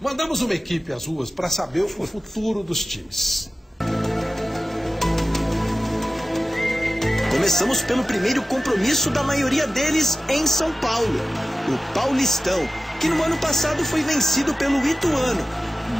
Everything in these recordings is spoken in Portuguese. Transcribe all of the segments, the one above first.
Mandamos uma equipe às ruas para saber o futuro dos times. Começamos pelo primeiro compromisso da maioria deles em São Paulo, o Paulistão, que no ano passado foi vencido pelo Ituano.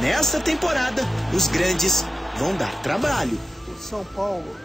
Nessa temporada, os grandes vão dar trabalho. O São Paulo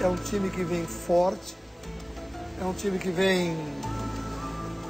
é um time que vem forte, é um time que vem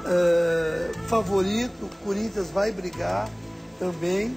é, favorito. O Corinthians vai brigar também,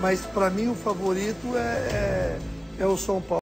mas para mim o favorito é, é, é o São Paulo.